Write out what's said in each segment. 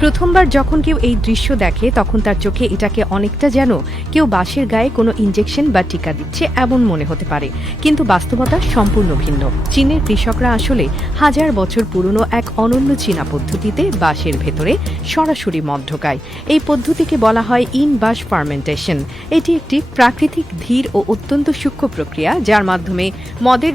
প্রথমবার যখন কেউ এই দৃশ্য দেখে, তখন তার চোখে এটাকে অনেকটা যেন কেউ বাঁশের গায়ে কোনো ইঞ্জেকশন বা টিকা দিচ্ছে এমন মনে হতে পারে। কিন্তু বাস্তবতা সম্পূর্ণ ভিন্ন। চীনের কৃষকরা আসলে হাজার বছর পুরনো এক অনন্য চীনা পদ্ধতিতে বাঁশের ভেতরে সরাসরি মদ ঢোকায়। এই পদ্ধতিকে বলা হয় ইন বাস ফার্মেন্টেশন। এটি একটি প্রাকৃতিক ধীর ও অত্যন্ত সূক্ষ্ম প্রক্রিয়া, যার মাধ্যমে মদের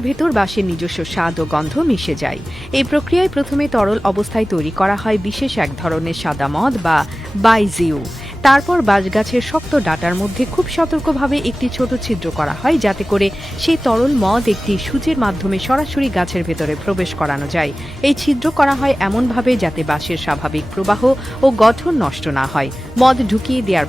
ভেতর বাঁশের নিজস্ব স্বাদ ও গন্ধ মিশে যায়। এই প্রক্রিয়ায় প্রথমে তরল অবস্থায় তৈরি করা হয় বিশেষ এক ধরনের সাদা মদ বা বাইজিউ তারপর বাঁশগাছের শক্ত ডাটার মধ্যে খুব সতর্কভাবে একটি ছোট ছিদ্র করা হয়, যাতে করে সেই তরল মদ একটি সূচের মাধ্যমে সরাসরি গাছের ভেতরে প্রবেশ করানো যায়। এই ছিদ্র করা হয় এমনভাবে যাতে বাঁশের স্বাভাবিক প্রবাহ ও গঠন নষ্ট না হয়। মদ ঢুকিয়ে দেওয়ার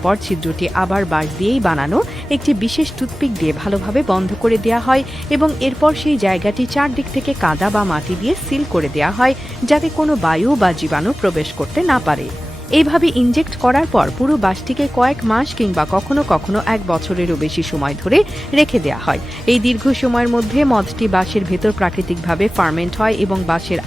পর ছিদ্রটি আবার বাঁশ দিয়েই বানানো, একটি বিশেষ টুথপিক দিয়ে ভালোভাবে বন্ধ করে দেওয়া হয় এবং এরপর সেই জায়গাটি চারদিক থেকে কাদা বা মাটি দিয়ে সিল করে দেওয়া হয়, যাতে কোনো বায়ু বা জীবাণু প্রবেশ করতে না পারে। এইভাবে ইনজেক্ট করার পর পুরো বাসটিকে কয়েক মাস কিংবা কখনো কখনো এক বছরেরও বেশি সময় ধরে রেখে দেওয়া হয়। এই দীর্ঘ সময়ের মধ্যে মদটি বাঁশের ভেতর প্রাকৃতিকভাবে ফার্মেন্ট হয় এবং বাঁশের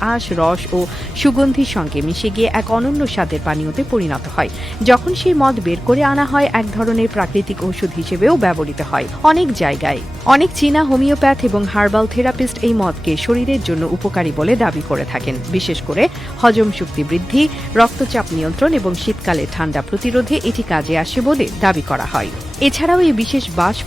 আঁশ, রস ও সুগন্ধির সঙ্গে মিশে গিয়ে এক অনন্য স্বাদের পানীয়তে পরিণত হয়। যখন সেই মদ বের করে আনা হয়, এক ধরনের প্রাকৃতিক ওষুধ হিসেবেও ব্যবহৃত হয়। অনেক জায়গায়। অনেক চীনা হোমিওপ্যাথ এবং হার্বাল থেরাপিস্ট এই মদকে শরীরের জন্য উপকারী বলে দাবি করে থাকেন। বিশেষ করে হজম শক্তি বৃদ্ধি, রক্তচাপ নিয়ন্ত্রণ এবং শীতকালে ঠান্ডা প্রতিরোধে এটি কাজে আসে বলে দাবি করা হয়। এছাড়াও এই বিশেষ বাস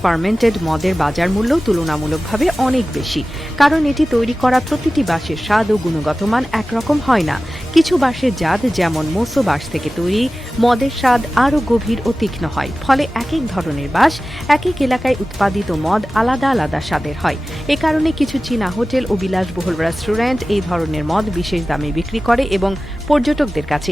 ফার্মেন্টেড মদের বাজার মূল্য তুলনামূলকভাবে অনেক বেশি, কারণ এটি তৈরি করা প্রতিটি বাঁশের স্বাদ ও গুণগত মান একরকম হয় না। কিছু বাঁশের জাত যেমন মোসো বাঁশ থেকে তৈরি, মদের স্বাদ আরও গভীর ও তীক্ষ্ণ হয়, ফলে এক এক ধরনের বাঁশ এক এক এলাকায় উৎপাদিত মদ আলাদা আলাদা স্বাদের হয়। এ কারণে কিছু চীনা হোটেল ও বিলাসবহুল রেস্টুরেন্ট এই ধরনের মদ বিশেষ দামে বিক্রি করে এবং পর্যটকদের কাছে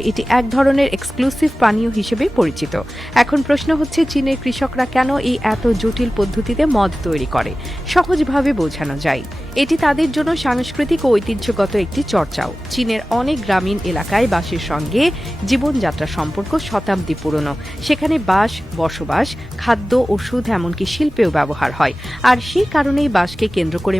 এটি এক ধরনের এক্সক্লুসিভ পানীয় হিসেবে পরিচিত। এখন প্রশ্ন হচ্ছে, চীনের কৃষকরা কেন এই এত জটিল পদ্ধতিতে মদ তৈরি করে? সহজভাবে বোঝানো যায়। এটি তাদের জন্য সাংস্কৃতিক ও ঐতিহ্যগত একটি চর্চাও। চীনের অনেক গ্রামীণ এলাকায় বাঁশের সঙ্গে জীবনযাত্রা সম্পর্ক শতাব্দী পুরনো। সেখানে বাঁশ বসবাস, খাদ্য, ওষুধ, এমনকি শিল্পেও ব্যবহার হয়। আর সেই কারণেই বাঁশকে কেন্দ্র করে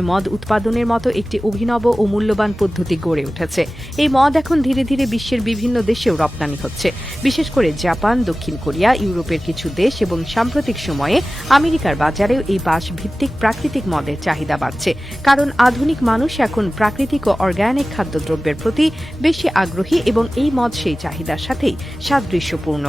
মদ উৎপাদনের মতো একটি অভিনব ও মূল্যবান পদ্ধতি গড়ে উঠেছে। এই মদ এখন ধীরে ধীরে বিশ্বের বিভিন্ন দেশেও রপ্তানি হচ্ছে। বিশেষ করে জাপান, দক্ষিণ কোরিয়া, ইউরোপের কিছু দেশ এবং সাম্প্রতিক সময়ে আমেরিকার বাজারেও এই বাঁশ ভিত্তিক প্রাকৃতিক মদের চাহিদা বাড়ছে। কারণ আধুনিক মানুষ এখন প্রাকৃতিক ও অর্গ্যানিক খাদ্যদ্রব্যের প্রতি বেশি আগ্রহী এবং এই মদ সেই চাহিদার সাথেই সাদৃশ্যপূর্ণ।